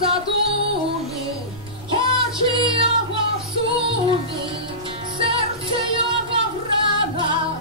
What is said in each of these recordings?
задумі, очі його в сумі, серце його в ранах,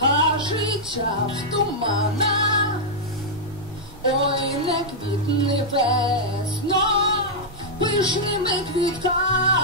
а життя в туманах. Ой, не квітне весно, пишними квітками,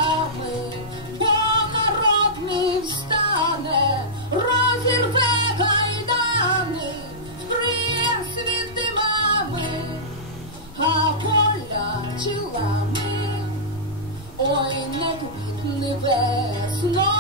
весно,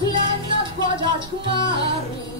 глянь надходять хмари,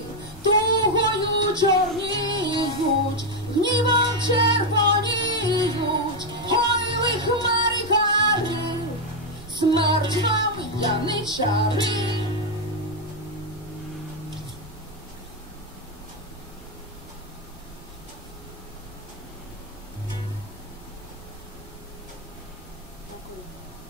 тугою чорніють, гнівом червоніють, ой, ви хмари кари, смерть вам яничари. Коли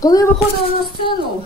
Honorable House of Senate.